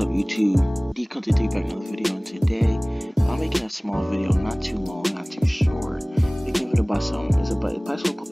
up YouTube? D Country take back another video and today I'm making a small video, not too long, not too short. Making a video about some it's about basketball,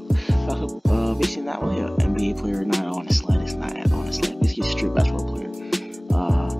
basketball uh basically not really an NBA player, not on a sled, it's not on a sled, basically a street basketball player. Uh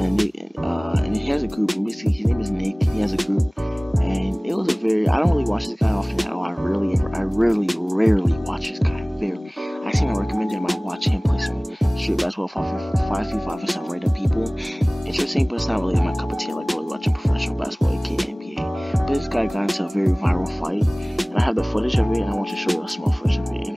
and uh and he has a group basically his name is Nick, he has a group and it was a very I don't really watch this guy often at all. I really I rarely rarely watch this guy. Very I seen him recommended him, I watch him play some street basketball, five five v five for some random people. Interesting, but it's not really my cup of tea. I like really watching professional basketball, aka NBA. But this guy got into a very viral fight, and I have the footage of it, and I want to show you a small footage of it. And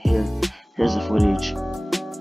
here, here's the footage.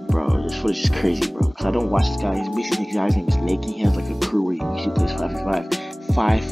Bro, this footage is crazy, bro. Cause I don't watch this guy. He's basically the guy's name is Nick. He has like a crew where he usually plays five v five, five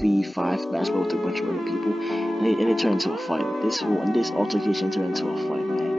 v five basketball with a bunch of random people, and it, and it turned into a fight. This one, this altercation turned into a fight, man.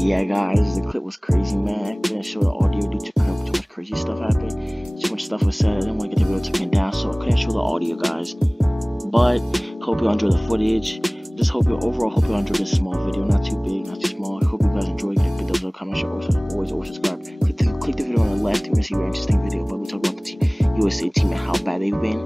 Yeah, guys, the clip was crazy, man. I couldn't show the audio due to too much crazy stuff happened. Too much stuff was said. I didn't want to get the video taken down, so I couldn't show the audio, guys. But hope you enjoy the footage. Just hope you overall hope you enjoy this small video. Not too big, not too small. I hope you guys enjoy. Get a good thumbs up, comment, share, always, always, always subscribe. Click the, click the video on the left. You're gonna see a very interesting video. But we talk about the team, USA team and how bad they've been.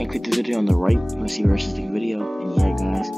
And click the video on the right. You're gonna see a very interesting video. And yeah, guys,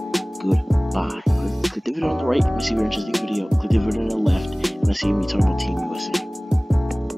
goodbye. Click, the video on the right. Gonna see a very interesting video. Click the video on the left. You're gonna see me talking about Team USA.